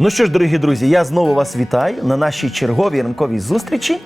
Ну що ж, дорогі друзі, я знову вас вітаю на нашій черговій ранковій зустрічі.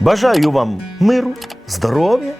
Бажаю вам миру, здоров'я.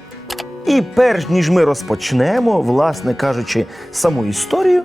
І перш ніж ми розпочнемо, власне кажучи, саму історію,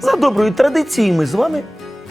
за доброю традицією ми з вами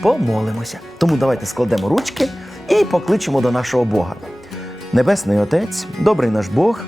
помолимося. Тому давайте складемо ручки і покличемо до нашого Бога. Небесний Отець, добрий наш Бог,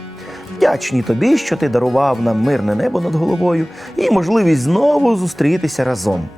вдячні тобі, що ти дарував нам мирне небо над головою і можливість знову зустрітися разом.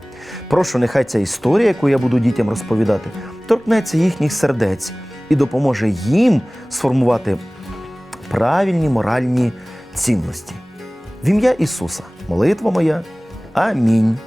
Прошу, нехай ця історія, яку я буду дітям розповідати, торкнеться їхніх сердець і допоможе їм сформувати правильні моральні цінності. В ім'я Ісуса, молитва моя. Амінь.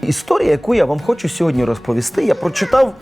Історія, яку я вам хочу сьогодні розповісти, я прочитав.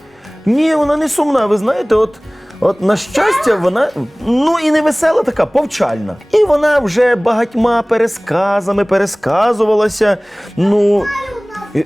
Ні, вона не сумна. Ви знаєте, от, от на щастя, вона ну і не весела, така повчальна. І вона вже багатьма пересказами пересказувалася. Ну,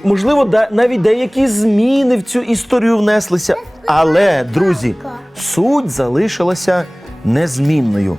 можливо, навіть деякі зміни в цю історію внеслися. Але, друзі, суть залишилася незмінною.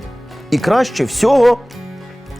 І краще всього,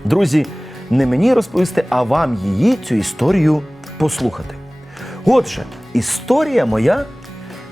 друзі, не мені розповісти, а вам її цю історію послухати. Отже, історія моя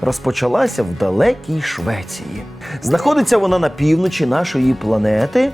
розпочалася в далекій Швеції. Знаходиться вона на півночі нашої планети,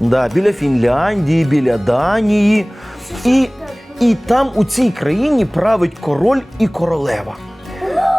да, біля Фінляндії, біля Данії. І, і там у цій країні править король і королева.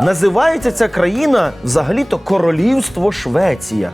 Називається ця країна взагалі-то Королівство Швеція.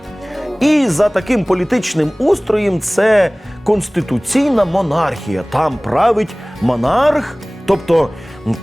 І за таким політичним устроєм це конституційна монархія. Там править монарх, тобто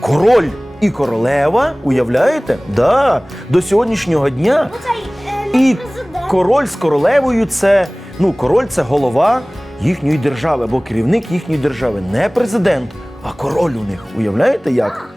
король і королева, уявляєте? Да, до сьогоднішнього дня. І король з королевою це ну, король це голова їхньої держави або керівник їхньої держави. Не президент, а король у них. Уявляєте як?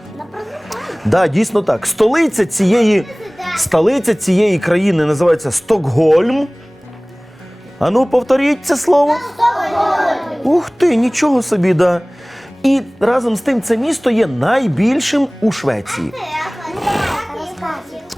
Да, дійсно так. Столиця цієї, столиця цієї країни називається Стокгольм. Ану, повторіть це слово. Ух ти, нічого собі, да. І разом з тим це місто є найбільшим у Швеції.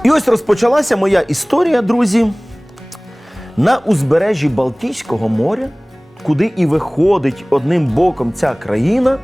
І ось розпочалася моя історія, друзі, на узбережжі Балтійського моря, куди і виходить одним боком ця країна.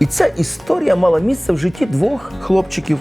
І ця історія мала місце в житті двох хлопчиків.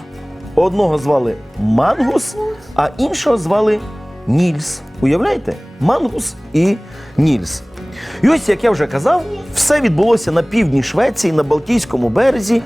Одного звали Мангус, а іншого звали Нільс. Уявляєте? Мангус і Нільс. І ось, як я вже казав, все відбулося на півдні Швеції, на Балтійському березі.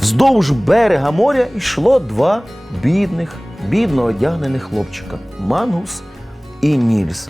Вздовж берега моря йшло два бідних, бідно одягнених хлопчика Мангус і Нільс.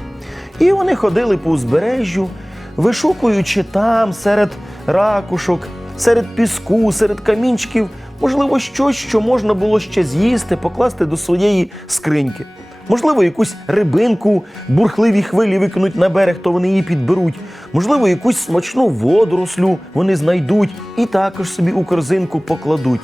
І вони ходили по узбережжю, вишукуючи там серед ракушок, серед піску, серед камінчиків, можливо, щось, що можна було ще з'їсти, покласти до своєї скриньки. Можливо, якусь рибинку, бурхливі хвилі викинуть на берег, то вони її підберуть. Можливо, якусь смачну водорослю вони знайдуть і також собі у корзинку покладуть.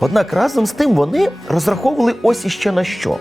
Однак разом з тим вони розраховували ось іще на що.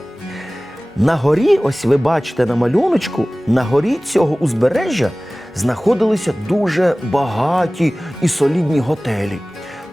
На горі, ось ви бачите на малюночку, на горі цього узбережжя знаходилися дуже багаті і солідні готелі.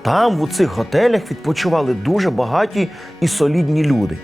Там у цих готелях відпочивали дуже багаті і солідні люди.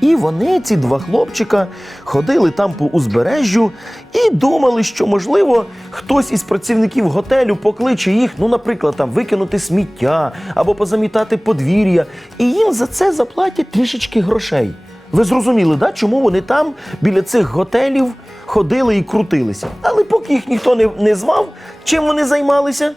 І вони, ці два хлопчика, ходили там по узбережжю і думали, що, можливо, хтось із працівників готелю покличе їх, ну, наприклад, там викинути сміття або позамітати подвір'я, і їм за це заплатять трішечки грошей. Ви зрозуміли, да, чому вони там біля цих готелів ходили і крутилися? Але поки їх ніхто не, не звав, чим вони займалися?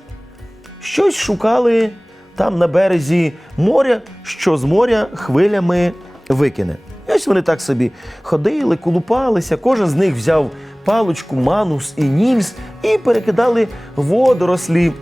Щось шукали там на березі моря, що з моря хвилями викине. І ось вони так собі ходили, кулупалися, кожен з них взяв паличку, манус і нільс і перекидали водорослі,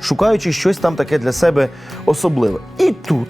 шукаючи щось там таке для себе особливе. І тут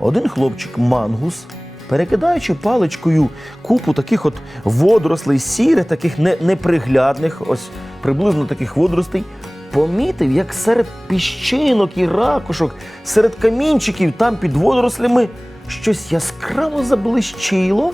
один хлопчик мангус, перекидаючи паличкою купу таких от водорослей сіре, таких не- неприглядних, ось приблизно таких водоростей, помітив, як серед піщинок і ракушок, серед камінчиків, там під водорослями щось яскраво заблищило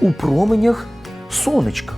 у променях сонечка.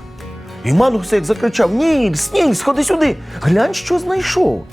І Мангус як закричав: Нільс, Нільс, ходи сюди! Глянь, що знайшов.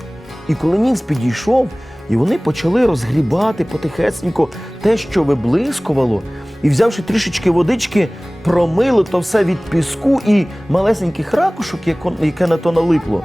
І коли Нільс підійшов, і вони почали розгрібати потихесенько те, що виблискувало, і взявши трішечки водички, промили то все від піску і малесеньких ракушок, яке на то налипло.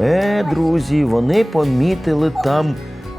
Е, друзі, вони помітили там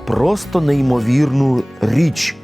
просто неймовірну річ.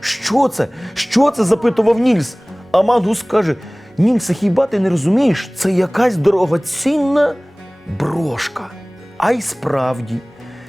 Що це? Що це? запитував Нільс. А Мангус каже: Нільсе, хіба ти не розумієш? Це якась дорогоцінна брошка. А й справді,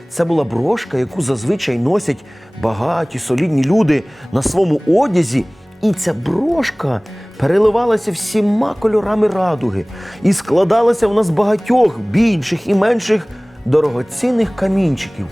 це була брошка, яку зазвичай носять багаті солідні люди на своєму одязі. І ця брошка переливалася всіма кольорами радуги і складалася вона з багатьох більших і менших дорогоцінних камінчиків.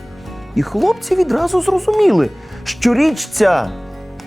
І хлопці відразу зрозуміли, що річ ця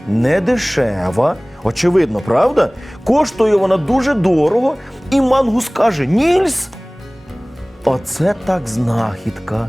не дешева, очевидно, правда? Коштує вона дуже дорого, і Мангус каже: Нільс, оце так знахідка.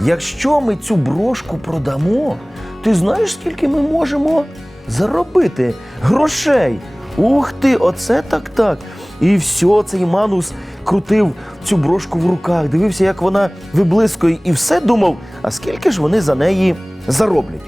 Якщо ми цю брошку продамо, ти знаєш, скільки ми можемо заробити грошей? Ух ти, оце так так. І все, цей Манус крутив цю брошку в руках, дивився, як вона виблискує, і все думав, а скільки ж вони за неї зароблять.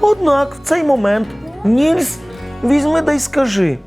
Однак в цей момент Нільс візьми да й скажи: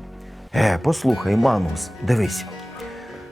Е, послухай, Манус, дивись.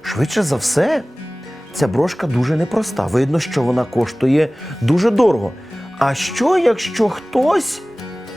Швидше за все, ця брошка дуже непроста. Видно, що вона коштує дуже дорого. А що, якщо хтось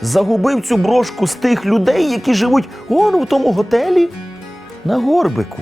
загубив цю брошку з тих людей, які живуть он в тому готелі на горбику?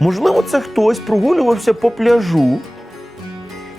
Можливо, це хтось прогулювався по пляжу,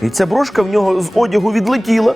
і ця брошка в нього з одягу відлетіла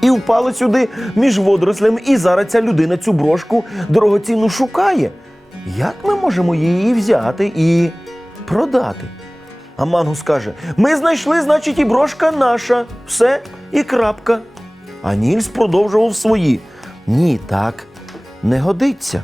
і впала сюди між водорослями. І зараз ця людина цю брошку дорогоцінну шукає. Як ми можемо її взяти і продати? А Мангус каже: ми знайшли, значить, і брошка наша. Все, і крапка. А Нільс продовжував свої. Ні, так не годиться.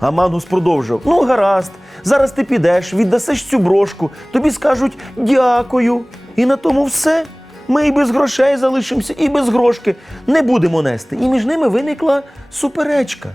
А Мангус продовжив: ну, гаразд, зараз ти підеш, віддасиш цю брошку, тобі скажуть дякую. І на тому все. Ми і без грошей залишимося, і без грошки не будемо нести. І між ними виникла суперечка.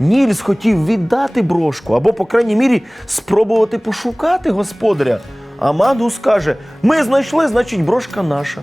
Нільс хотів віддати брошку, або, по крайній мірі, спробувати пошукати господаря. А Мангус каже: ми знайшли, значить, брошка наша.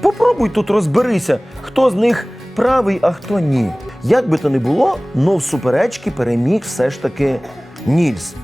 Попробуй тут розберися, хто з них правий, а хто ні. Як би то не було, но в суперечки переміг все ж таки Нільс.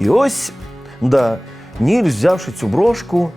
І ось, да, Нільс, взявши цю брошку,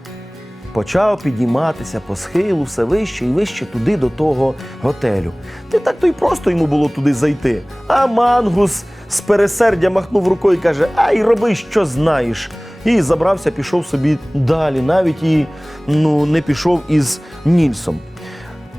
почав підніматися по схилу все вище і вище туди до того готелю. Ти так то й просто йому було туди зайти. А Мангус з пересердя махнув рукою і каже: Ай, роби, що знаєш. І забрався, пішов собі далі, навіть і ну, не пішов із Нільсом.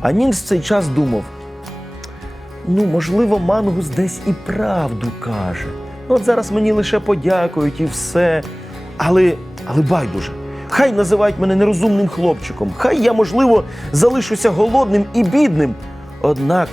А Нільс в цей час думав: ну, можливо, Мангус десь і правду каже. Ну, От зараз мені лише подякують і все. Але, але байдуже. Хай називають мене нерозумним хлопчиком, хай я, можливо, залишуся голодним і бідним. Однак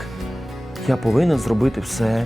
я повинен зробити все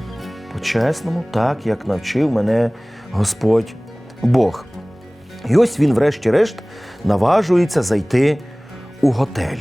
по-чесному, так як навчив мене Господь Бог. І ось він, врешті-решт, наважується зайти у готель.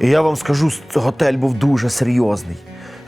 І я вам скажу, готель був дуже серйозний.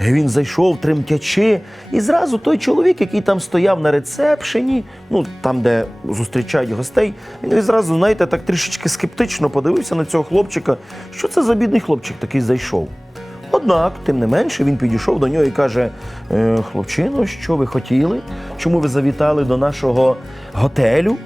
Він зайшов тремтячи, і зразу той чоловік, який там стояв на рецепшені, ну там, де зустрічають гостей, він зразу, знаєте, так трішечки скептично подивився на цього хлопчика, що це за бідний хлопчик такий зайшов. Однак, тим не менше, він підійшов до нього і каже: «Е, хлопчино, що ви хотіли? Чому ви завітали до нашого готелю?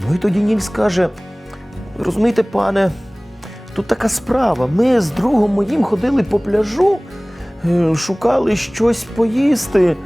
Ну і тоді Нільс каже: розумієте, пане, тут така справа. Ми з другом моїм ходили по пляжу, е, шукали щось поїсти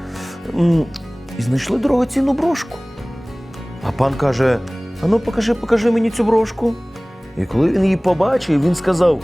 і знайшли дорогоцінну брошку. А пан каже: а ну покажи, покажи мені цю брошку. І коли він її побачив, він сказав: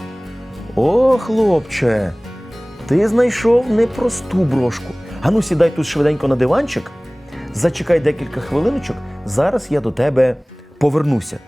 О, хлопче, ти знайшов непросту брошку. Ану, сідай тут швиденько на диванчик, зачекай декілька хвилиночок, зараз я до тебе повернуся.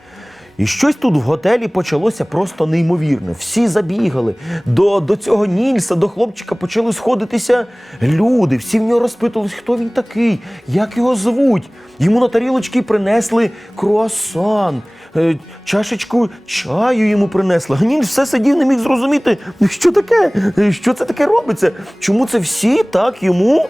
І щось тут в готелі почалося просто неймовірне. Всі забігали. До, до цього Нільса, до хлопчика почали сходитися люди. Всі в нього розпитувались, хто він такий, як його звуть. Йому на тарілочки принесли круасан, е, чашечку чаю йому принесли. А Нільс все сидів, не міг зрозуміти, що таке, що це таке робиться. Чому це всі так йому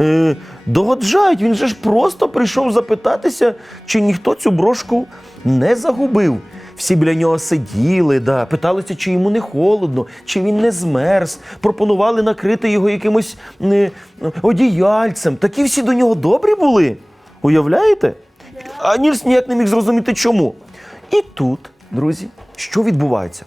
е, догоджають. Він же ж просто прийшов запитатися, чи ніхто цю брошку не загубив. Всі біля нього сиділи, да, питалися, чи йому не холодно, чи він не змерз. Пропонували накрити його якимось е, одіяльцем. Такі всі до нього добрі були. Уявляєте? А Нільс ніяк не міг зрозуміти, чому. І тут, друзі, що відбувається?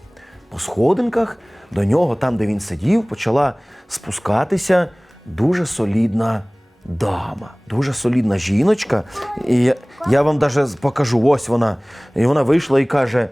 По сходинках до нього, там, де він сидів, почала спускатися дуже солідна дама, дуже солідна жіночка. І я, вам навіть покажу, ось вона. І вона вийшла і каже: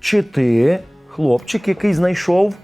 чи ти, хлопчик, який знайшов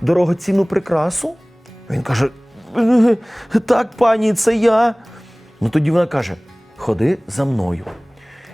дорогоцінну прикрасу? Він каже: «Е, так, пані, це я. Ну тоді вона каже: ходи за мною.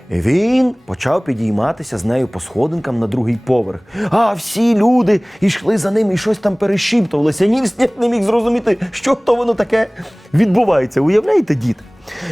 Він почав підійматися з нею по сходинкам на другий поверх. А всі люди йшли за ним і щось там перешіптувалися. Нільс не міг зрозуміти, що то воно таке відбувається. Уявляєте, діти?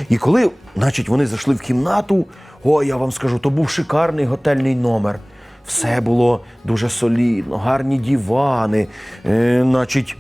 І коли, значить, вони зайшли в кімнату, ой, я вам скажу, то був шикарний готельний номер. Все було дуже солідно, гарні дивани, е, значить,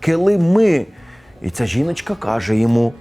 килими. І ця жіночка каже йому: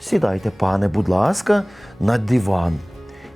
Сідайте, пане, будь ласка, на диван.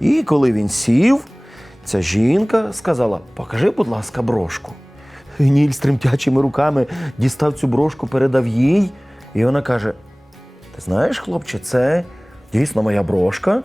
І коли він сів, ця жінка сказала: Покажи, будь ласка, брошку. Ніль з тремтячими руками дістав цю брошку, передав їй, і вона каже: Ти знаєш, хлопче, це дійсно моя брошка,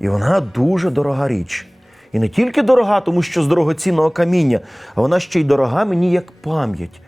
і вона дуже дорога річ. І не тільки дорога, тому що з дорогоцінного каміння, а вона ще й дорога мені як пам'ять.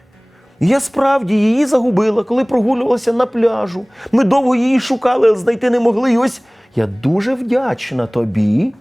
І Я справді її загубила, коли прогулювалася на пляжу. Ми довго її шукали, але знайти не могли. І ось я дуже вдячна тобі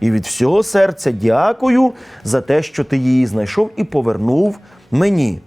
і від всього серця дякую за те, що ти її знайшов і повернув мені.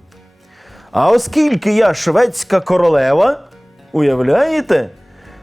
А оскільки я шведська королева, уявляєте,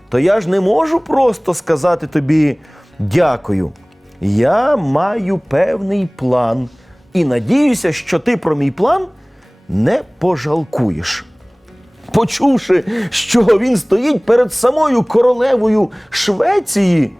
то я ж не можу просто сказати тобі дякую. Я маю певний план і надіюся, що ти про мій план не пожалкуєш. Почувши, що він стоїть перед самою королевою Швеції.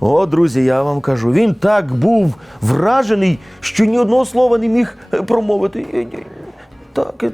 О, друзі, я вам кажу, він так був вражений, що ні одного слова не міг е, промовити. Е, е, Так,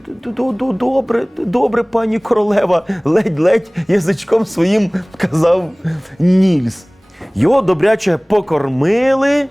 добре, добре, пані королева, ледь-ледь язичком своїм казав Нільс. Його добряче покормили,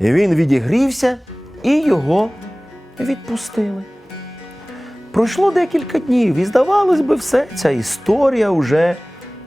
він відігрівся, і його відпустили. Пройшло декілька днів, і здавалось би, все, ця історія вже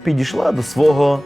підійшла до свого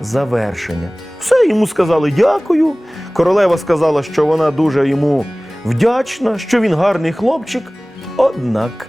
завершення. Все, йому сказали дякую. Королева сказала, що вона дуже йому вдячна, що він гарний хлопчик. Однак,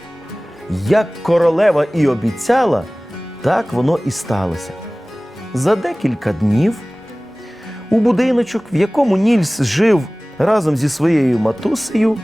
як королева і обіцяла, так воно і сталося. За декілька днів у будиночок, в якому Нільс жив разом зі своєю матусею,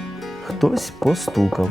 хтось постукав.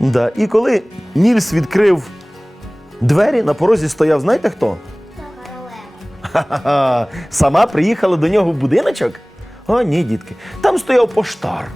Да. І коли Нільс відкрив двері, на порозі стояв, знаєте хто? Ха-ха-ха. Сама приїхала до нього в будиночок? О, ні, дітки. Там стояв поштар.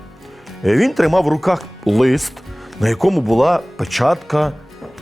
Він тримав в руках лист, на якому була печатка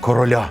короля.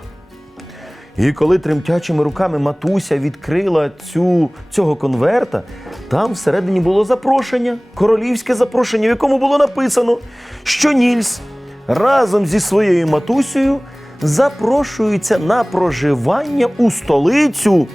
І коли тремтячими руками матуся відкрила цю, цього конверта, там всередині було запрошення, королівське запрошення, в якому було написано, що Нільс разом зі своєю матусею запрошується на проживання у столицю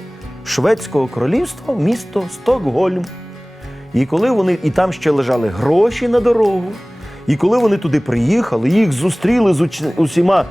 Шведського королівства, місто Стокгольм. І коли вони і там ще лежали гроші на дорогу, і коли вони туди приїхали, їх зустріли з усіма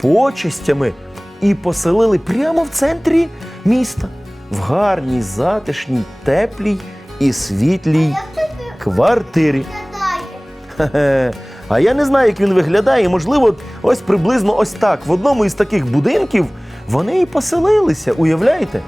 почестями і поселили прямо в центрі міста, в гарній, затишній, теплій і світлій квартирі. Хе-хе. А я не знаю, як він виглядає. Можливо, ось приблизно ось так. В одному із таких будинків вони і поселилися, уявляєте?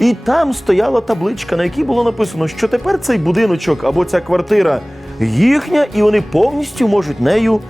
І там стояла табличка, на якій було написано, що тепер цей будиночок або ця квартира їхня, і вони повністю можуть нею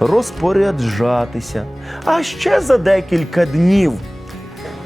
розпоряджатися. А ще за декілька днів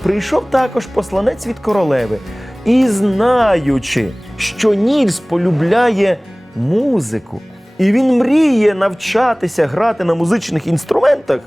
прийшов також посланець від королеви. І знаючи, що Нільс полюбляє музику, і він мріє навчатися грати на музичних інструментах,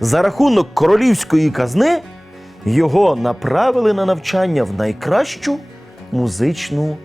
за рахунок королівської казни його направили на навчання в найкращу музичну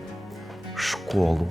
школу.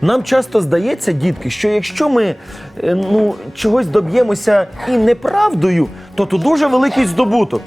Нам часто здається, дітки, що якщо ми е, ну, чогось доб'ємося і неправдою, то то дуже великий здобуток.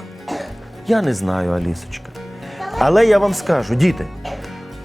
Я не знаю, Алісочка. Але я вам скажу, діти,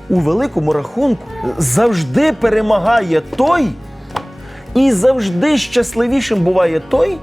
у великому рахунку завжди перемагає той, і завжди щасливішим буває той,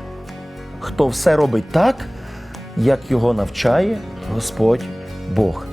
хто все робить так, як його навчає Господь Бог.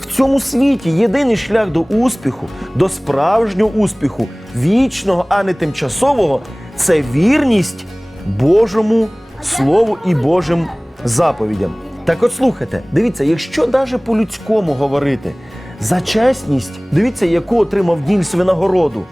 В цьому світі єдиний шлях до успіху, до справжнього успіху, вічного, а не тимчасового, це вірність Божому Слову і Божим заповідям. Так от слухайте, дивіться, якщо навіть по-людському говорити за чесність, дивіться, яку отримав Нільс винагороду.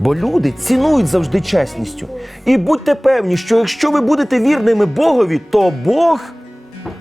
Бо люди цінують завжди чесністю. І будьте певні, що якщо ви будете вірними Богові, то Бог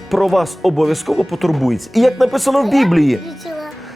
про вас обов'язково потурбується. І як написано в Біблії,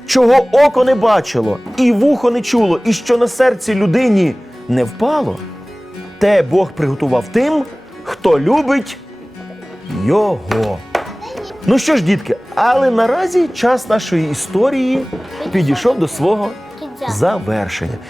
чого око не бачило, і вухо не чуло, і що на серці людині не впало, те Бог приготував тим, хто любить його. Ну що ж, дітки, але наразі час нашої історії підійшов до свого завершення.